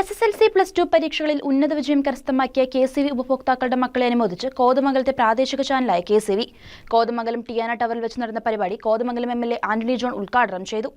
S S L C plus two പരീക്ഷകളിൽ ഉന്നത വിജയം കരസ്ഥമാക്കിയ കെ സി വി ഉപഭോക്താക്കളുടെ മക്കളെ അനുമോദിച്ച് കോതമംഗലത്തെ പ്രാദേശിക ചാനലായ K C V. Kothamangalam Tiana ടവറിൽ വെച്ച് നടന്ന പരിപാടി Kothamangalam M L A Antony John ഉദ്ഘാടനം ചെയ്തു.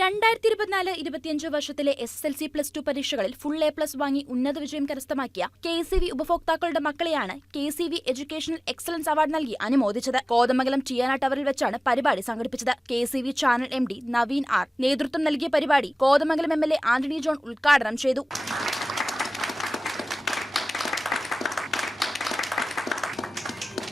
രണ്ടായിരത്തി ഇരുപത്തിനാല് ഇരുപത്തിയഞ്ച് വർഷത്തിലെ S L C plus two പരീക്ഷകളിൽ ഫുൾ എ പ്ലസ് വാങ്ങി ഉന്നത വിജയം കരസ്ഥമാക്കിയ കെ സി വി ഉപഭോക്താക്കളുടെ മക്കളെയാണ് K C V educational excellence award നൽകി അനുമോദിച്ചത്. കോതമംഗലം ടിയാന ടവറിൽ വെച്ചാണ് പരിപാടി സംഘടിപ്പിച്ചത്. K C V channel M D Naveen R നേതൃത്വം നൽകിയ പരിപാടി Kothamangalam M L A Antony John ഉദ്ഘാടനം ചെയ്തു.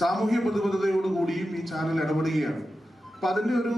സാമൂഹ്യ പ്രതിബദ്ധതയോടുകൂടിയും ഈ ചാനൽ ഇടപെടുകയാണ്. അപ്പൊ അതിന്റെ ഒരു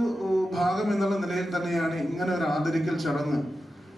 ഭാഗം എന്നുള്ള നിലയിൽ തന്നെയാണ് ഇങ്ങനെ ഒരു ആദരിക്കൽ ചടങ്ങ്.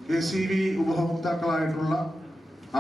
കെ സി വി ഉപഭോക്താക്കളായിട്ടുള്ള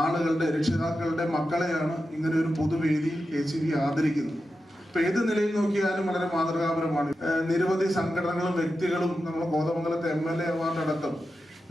ആളുകളുടെ രക്ഷിതാക്കളുടെ മക്കളെയാണ് ഇങ്ങനെ ഒരു പൊതുവേദിയിൽ കെ സി വി ആദരിക്കുന്നത്. ഇപ്പൊ ഏത് നിലയിൽ നോക്കിയാലും വളരെ മാതൃകാപരമാണ്. നിരവധി സംഘടനകളും വ്യക്തികളും നമ്മൾ കോതമംഗലത്തെ എം എൽ എ അവാർഡ് അടക്കം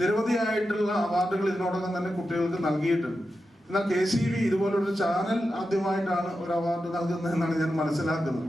നിരവധിയായിട്ടുള്ള അവാർഡുകൾ ഇതിനോടകം തന്നെ കുട്ടികൾക്ക് നൽകിയിട്ടുണ്ട്. എന്നാൽ കെ സി വി ഇതുപോലൊരു ചാനൽ ആദ്യമായിട്ടാണ് ഒരു അവാർഡ് നൽകുന്നതെന്നാണ് ഞാൻ മനസ്സിലാക്കുന്നത്.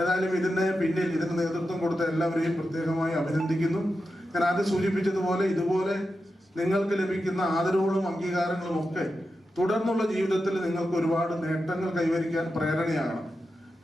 ഏതായാലും ഇതിന്റെ പിന്നിൽ ഇതിന് നേതൃത്വം കൊടുത്ത എല്ലാവരെയും പ്രത്യേകമായി അഭിനന്ദിക്കുന്നു. ഞാൻ ആദ്യം സൂചിപ്പിച്ചതുപോലെ ഇതുപോലെ നിങ്ങൾക്ക് ലഭിക്കുന്ന ആദരവുകളും അംഗീകാരങ്ങളും ഒക്കെ തുടർന്നുള്ള ജീവിതത്തിൽ നിങ്ങൾക്ക് ഒരുപാട് നേട്ടങ്ങൾ കൈവരിക്കാൻ പ്രേരണയാകണം.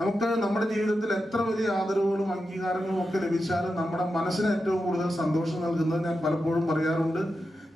നമുക്ക് നമ്മുടെ ജീവിതത്തിൽ എത്ര വലിയ ആദരവുകളും അംഗീകാരങ്ങളും ഒക്കെ ലഭിച്ചാലും നമ്മുടെ മനസ്സിന് ഏറ്റവും കൂടുതൽ സന്തോഷം നൽകുന്നത് ഞാൻ പലപ്പോഴും പറയാറുണ്ട്.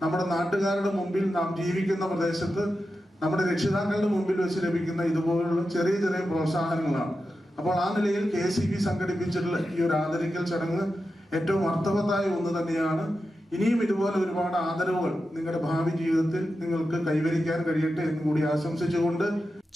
നമ്മുടെ നാട്ടുകാരുടെ മുമ്പിൽ നാം ജീവിക്കുന്ന പ്രദേശത്ത് നമ്മുടെ രക്ഷിതാക്കളുടെ മുമ്പിൽ വെച്ച് ലഭിക്കുന്ന ഇതുപോലുള്ള ചെറിയ ചെറിയ പ്രോത്സാഹനങ്ങളാണ്. അപ്പോൾ ആ നിലയിൽ കെ സി ബി സംഘടിപ്പിച്ചിട്ടുള്ള ഈ ഒരു ആദരിക്കൽ ചടങ്ങ് ഏറ്റവും അർത്ഥവത്തായ ഒന്ന് തന്നെയാണ്. ഇനിയും ഇതുപോലെ ഒരുപാട് ആദരവുകൾ നിങ്ങളുടെ ഭാവി ജീവിതത്തിൽ നിങ്ങൾക്ക് കൈവരിക്കാൻ കഴിയട്ടെ എന്ന് കൂടി ആശംസിച്ചുകൊണ്ട്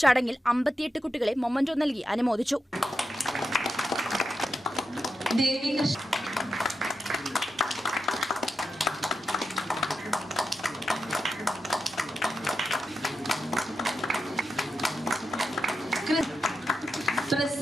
ചടങ്ങിൽ അമ്പത്തിയെട്ട് കുട്ടികളെ മൊമന്റോ നൽകി അനുമോദിച്ചു.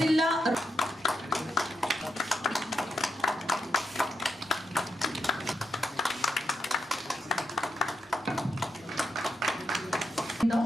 പ്രസില്ല ഉണ്ടോ?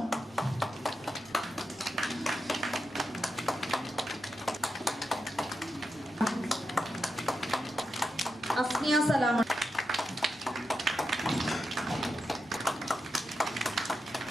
അസ്മിയ സലാമ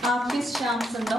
ഹാഫിസ് ഷാംസ് ഉണ്ടോ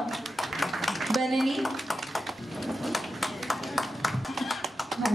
അധിക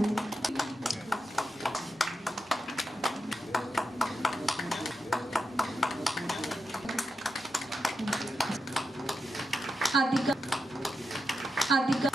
അധിക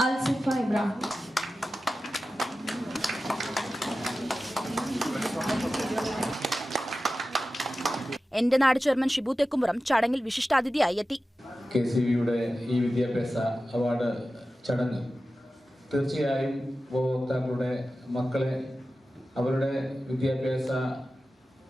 അൽസിഫ ഇബ്രാഹിം. എന്റെ നാട് ചെയർമാൻ ഷിബു തെക്കുംപുറം ചടങ്ങിൽ വിശിഷ്ടാതിഥിയായി എത്തി. കെ സി വിയുടെ ഈ വിദ്യാഭ്യാസ അവാർഡ് ചടങ്ങ് തീർച്ചയായും ഉപഭോക്താക്കളുടെ മക്കളെ അവരുടെ വിദ്യാഭ്യാസ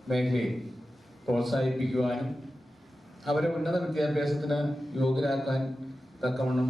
മേഖലയിൽ പ്രോത്സാഹിപ്പിക്കുവാനും അവരെ ഉന്നത വിദ്യാഭ്യാസത്തിന് യോഗ്യരാക്കാൻ തക്കവണ്ണം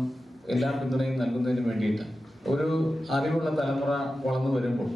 എല്ലാ പിന്തുണയും നൽകുന്നതിന് വേണ്ടിയിട്ട് ഒരു അറിവുള്ള തലമുറ വളർന്നു വരുമ്പോൾ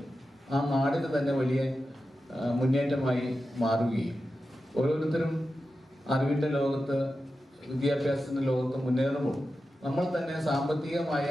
ആ നാടിന് തന്നെ വലിയ മുന്നേറ്റമായി മാറുകയും ഓരോരുത്തരും അറിവിന്റെ ലോകത്ത് വിദ്യാഭ്യാസത്തിന്റെ ലോകത്ത് മുന്നേറുമ്പോൾ നമ്മൾ തന്നെ സാമ്പത്തികമായ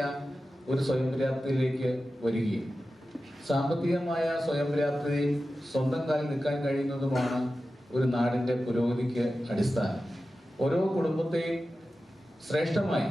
ഒരു സ്വയം പര്യാപ്തയിലേക്ക് വരികയും സാമ്പത്തികമായ സ്വയം പര്യാപ്തതയും സ്വന്തം കാലിൽ നിൽക്കാൻ കഴിയുന്നതുമാണ് ഒരു നാടിന്റെ പുരോഗതിക്ക് അടിസ്ഥാനം. ഓരോ കുടുംബത്തെയും ശ്രേഷ്ഠമായി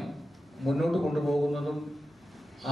മുന്നോട്ട് കൊണ്ടുപോകുന്നതും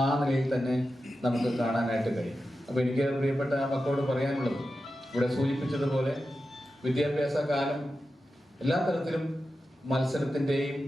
ആ നിലയിൽ തന്നെ നമുക്ക് കാണാനായിട്ട് കഴിയും. അപ്പോൾ എനിക്ക് പ്രിയപ്പെട്ട മക്കളോട് പറയാനുള്ളത് ഇവിടെ സൂചിപ്പിച്ചതുപോലെ വിദ്യാഭ്യാസ കാലം എല്ലാ തരത്തിലും മത്സരത്തിന്റെയും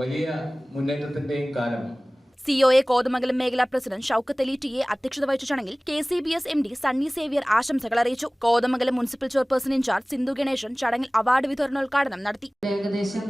വലിയ മുന്നേറ്റത്തിന്റെയും കാലമാണ്. സിഒഎ കോതമംഗലം മേഖലാ president Shoukath Ali T A അധ്യക്ഷത വഹിച്ച ചടങ്ങിൽ K C B S M D Sunny Xavier ആശംസകൾ അറിയിച്ചു. Kothamangalam municipal chairperson in charge Sindhu Ganeshan ചടങ്ങിൽ അവാർഡ് വിതരണോദ്ഘാടനം നടത്തി. ഏകദേശം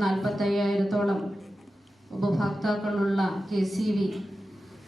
ഉപഭോക്താക്കളുള്ള കെ സി ബി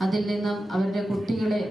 അതിൽ നിന്നും അവരുടെ കുട്ടികളെ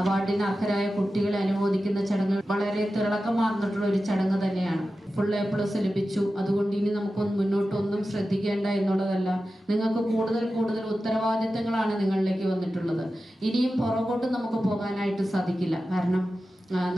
അവാർഡിന് അർഹരായ കുട്ടികളെ അനുമോദിക്കുന്ന ചടങ്ങ് വളരെ തിളക്കമാർന്നിട്ടുള്ള ഒരു ചടങ്ങ് തന്നെയാണ്. ഫുൾ എ പ്ലസ് ലഭിച്ചു. അതുകൊണ്ട് ഇനി നമുക്കൊന്നും മുന്നോട്ടൊന്നും ശ്രദ്ധിക്കേണ്ട എന്നുള്ളതല്ല. നിങ്ങൾക്ക് കൂടുതൽ കൂടുതൽ ഉത്തരവാദിത്തങ്ങളാണ് നിങ്ങളിലേക്ക് വന്നിട്ടുള്ളത്. ഇനിയും പുറകോട്ട് നമുക്ക് പോകാനായിട്ട് സാധിക്കില്ല. കാരണം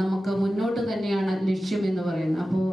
നമുക്ക് മുന്നോട്ട് തന്നെയാണ് ലക്ഷ്യം എന്ന് പറയുന്നത്. അപ്പോൾ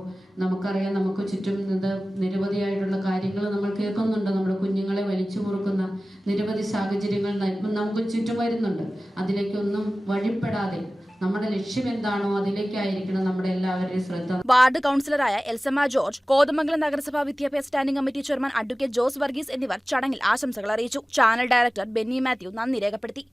നമുക്കറിയാം നമുക്ക് ചുറ്റും ഇത് നിരവധിയായിട്ടുള്ള കാര്യങ്ങൾ നമ്മൾ കേൾക്കുന്നുണ്ട്. നമ്മുടെ കുഞ്ഞുങ്ങളെ വലിച്ചു മുറുക്കുന്ന നിരവധി സാഹചര്യങ്ങൾ നമുക്ക് ചുറ്റും വരുന്നുണ്ട്. അതിലേക്കൊന്നും വഴിപ്പെടാതെ നമ്മുടെ ലക്ഷ്യം എന്താണോ അതിലേക്കായിരിക്കണം നമ്മുടെ എല്ലാവരുടെയും ശ്രദ്ധ. വാർഡ് കൌൺസിലറായ എൽസമ്മ ജോർജ് കോതമംഗലം നഗരസഭാ വിദ്യാഭ്യാസ standing committee chairman advocate Jose Varghese എന്നിവർ ചടങ്ങിൽ ആശംസകൾ അറിയിച്ചു. ചാനൽ ഡയറക്ടർ ബെന്നി മാത്യു നന്ദി രേഖപ്പെടുത്തി.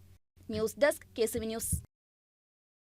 News desk K news.